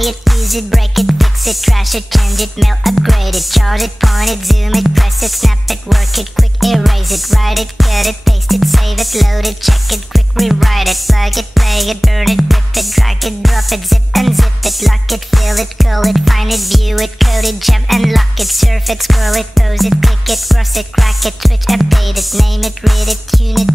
Buy it, use it, break it, fix it, trash it, change it, mail, upgrade it Chart it, point it, zoom it, press it, snap it, work it, quick erase it Write it, cut it, paste it, save it, load it, check it, quick rewrite it Plug it, play it, burn it, rip it, drag it, drop it, zip and zip it Lock it, fill it, curl it, find it, view it, code it, jump and lock it Surf it, scroll it, pose it, click it, cross it, crack it, switch, update it Name it, read it, tune it,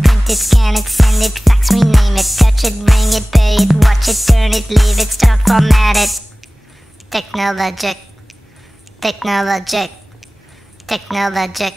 print it, scan it, send it, fax, rename it Touch it, ring it, pay it, watch it, turn it, leave it, stop Automatic, technologic, technologic, technologic,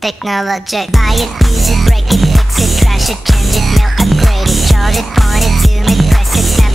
technologic. Buy it, use it, break it, fix it, trash it, change it, mail, upgrade it, charge it, point it, zoom it, press it,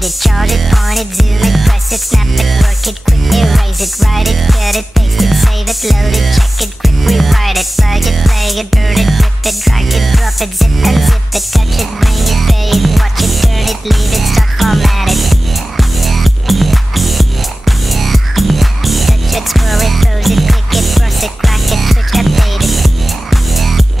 hide it, chart it, point it, zoom it, press it, snap it, work it, quick erase it, write it, cut it, paste it, save it, load it, check it, quick rewrite it, plug it, play it, burn it, rip it, drag it, drop it, zip and zip it, cut it, bring it.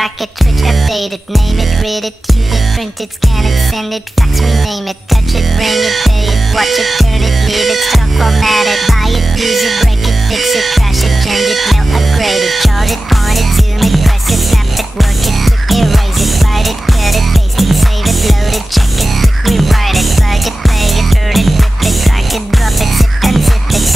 track it, twitch, update it, name it, read it, use it, print it, scan it, send it, fax, rename it, touch it, ring it, pay it, watch it, turn it, leave it, stock, format it, buy it,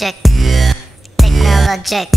technologic, technologic,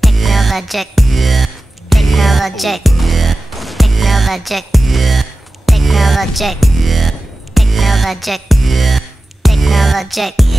technologic, technologic, technologic, technologic, technologic, technologic.